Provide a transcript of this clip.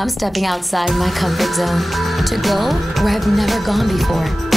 I'm stepping outside my comfort zone to go where I've never gone before.